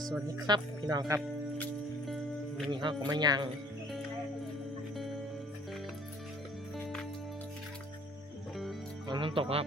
สวัสดีครับพี่น้องครับวันนี้เขาก็มายังของน้ำตกครับ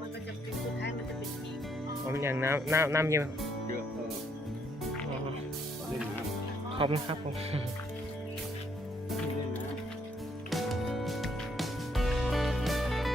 มันจะเป็นสุดท้ายมันจะเป็นอีกผมยังน้ำน้ำน้ำเย็นเยอะขอบคุณครับผมำเล่นน้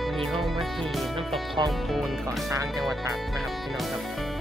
วันนี้เขามาที่น้ำตกคลองปูนเกาะช้างจังหวัดตากนะครับพี่น้องครับ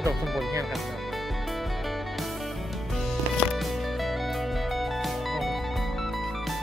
อุดมสมบูรณ์แห้งครับพี่น้อง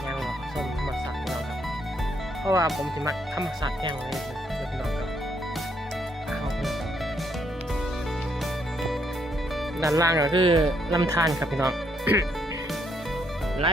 ยังหรอส้มธรรมศาสตร์พี่น้องครับ เพราะว่าผมสิมักธรรมศาสตร์แห้งเลยครับพี่น้องครับเอาพี่น้องครับด้านล่างก็คือลำธารครับพี่น้องไหล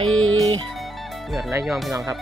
เลือดไหลย้อมพี่น้องครับ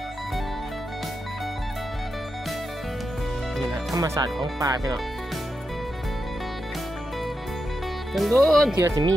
นี่แหละธรรมศาสตร์ของป่าพี่น้อง จนโดนที่ว่าจะมี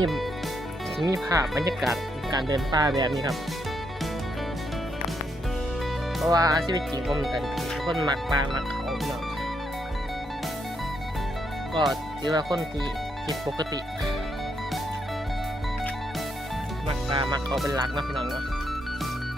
จะมีภาพบรรยากาศการเดินป่าแบบนี้ครับ เพราะว่าชีวิตจริงผมกันคนมักป่ามักเขาพี่น้องก็ถือว่าคนที่ที่ปกติมักป่ามักเขาเป็นหลักนะพี่น้องเนาะ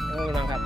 โอ้พี่น้องครับ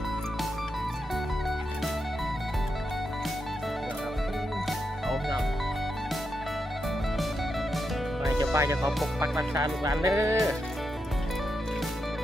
ไปจะขอปกปักรักษาลูกหลานเด้อ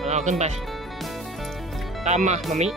เราขึ้นไป ตามมามามิ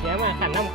เดี๋ยวมาขันน้ำ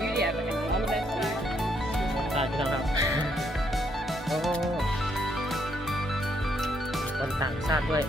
ยูเรียเป็นนี้ได้ใช่ไหมตาพี่น้องครับโอ้คนต่างชาติด้วย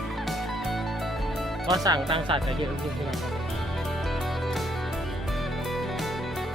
ก็สั่งต่างชาติก็เยอะจริงๆพี่น้องครับ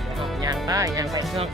เดี๋ยวผมยางใต้ยางไปเครื่อง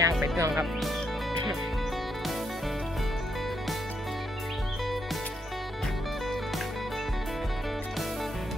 ยางไปเครื่องครับ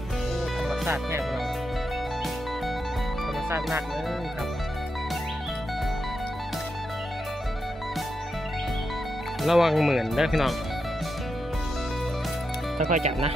โอ้ธรรมชาติแห้งเราธรรมชาติมากเลยครับ ระวังเหมือนเด้อพี่น้องค่อยๆจับนะ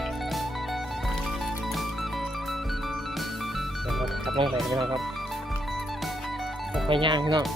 ขับลงไปพี่น้องครับค่อยๆย่างพี่น้อง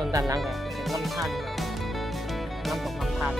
ส่วนด้านหล่างก็เป็นลำธารน้ำตกลำธาร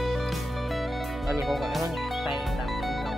ตอนนี้ผมก็กำลังไปตามพี่น้อง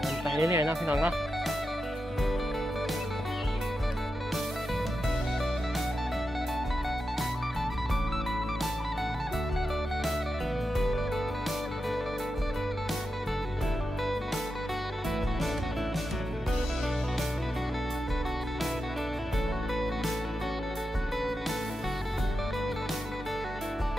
เดินไปเรื่อยๆเนาะพี่น้องเนาะ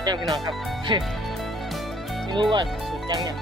สุดยังพี่น้องครับไม่รู้ว่าสุดยังเนี่ย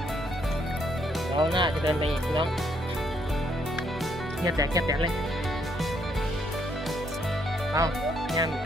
เราหน้าจะเดินไปอีกพี่น้องเงียบแตกเงียบแตกเลยเอาย่ามี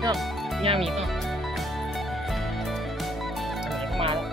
เนาะย่ามีเนาะไหนก็มาแล้ว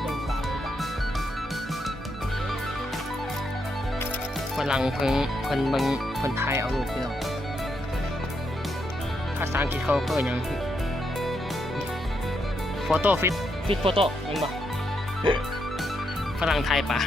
เป็นสาวเลยจ้ะฝรั่งเพิ่งเพิ่นบิ่งเพิ่นไทยเอาลูกพี่น้องภาษาอังกฤษเขาเพิ่นหยัง โต้ฟิตฟิตโฟโต้มันบอกฝรั่งไทยปะ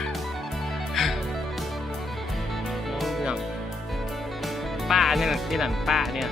ป้าเนี่ยนี่หลังป้าเนี่ย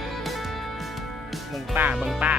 มึงป้ามึงป้า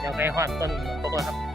เดี๋ยวไปหอดต้นพวกเราครับ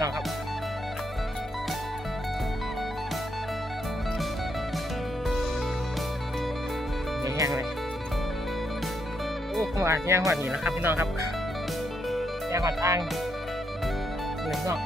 น้องครับ แห้งเลยโอ้ขวาดย่างหอดนี่แล้วครับพี่น้องครับย่างหอดอ่างหนึ่งน้อง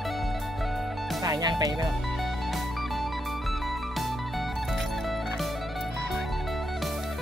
สายย่างไปไปแล้ว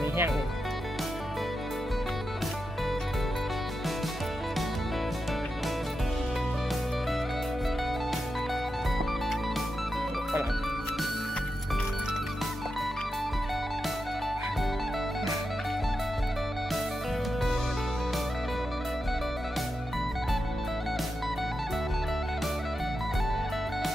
มีแห้งเลย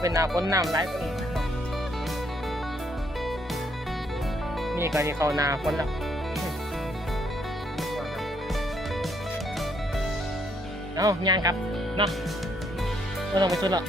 เป็นหนาฝนน้ำไหลก็นี่นี่ก็ที่เขานาฝนแล้วเอ้าย่างครับเนาะไม่ต้องไปชุดหรอก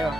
นี่ยแต่เลยวะ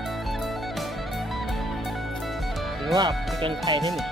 หรือว่าเป็นใครที่นี่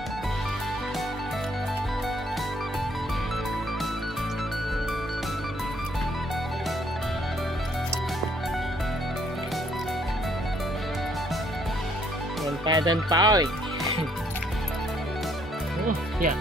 เดินไปเดินไปอ้เหี้ย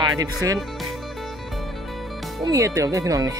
ปลาทิพซื้นก็มีเติมด้วยพี่น้องนี่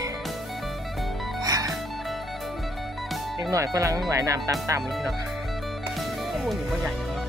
เล็กหน่อยฝรั่งหลายน้ำตามๆเลยพี่น้องข้อมูลอยู่บ่ใหญ่เนาะ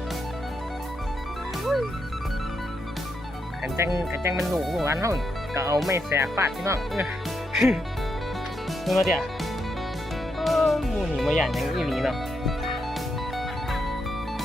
ขันจังขันจังมันหนูหมู่กันเท่าก็เอาไม่แสกฟาดพี่น้องนี่มาเดี๋ยวเออหมูนี่มาอย่างยังอีหลีเนาะ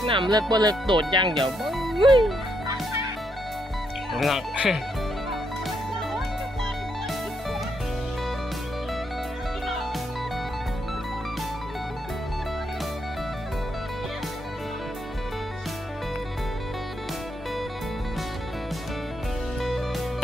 น้ำเลิกบ่เลิกโดดย่างเดี๋ยวบ่ พี่น้อง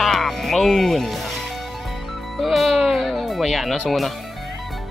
ตามมืนเออว่าหยาดนะสมมุตินะ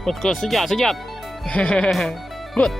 กดกดสุดยอดสุดยอดกด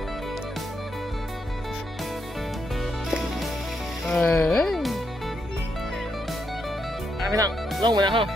ลงไปแล้วครับ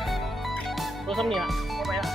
รถสำเนียงลงไปแล้ว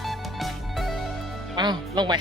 อ้าวลงไป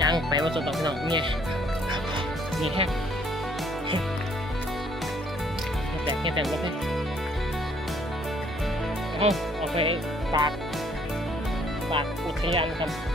ยังไปว่าสวนต่อพี่น้องเนี่ยนี่แฮกแตกแค่แตกรถเลยเอาโอเคปากปากอุทยานครับ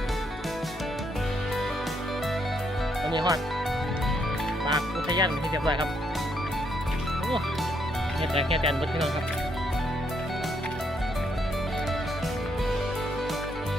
อันนี้ฮอดปากอุทยานที่เรียบร้อยครับโอ้แค่แตกแค่แตกรถพี่น้องครับ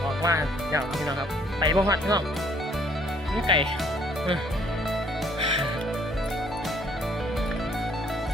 ออกมาเดี๋ยวครับพี่น้องครับ ไปบ่ฮอดพี่น้องนี่ไก่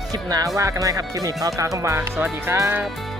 คลิปหน้าว่ากันไหมครับ คลิปนี้ขอกล่าวคำว่าสวัสดีครับ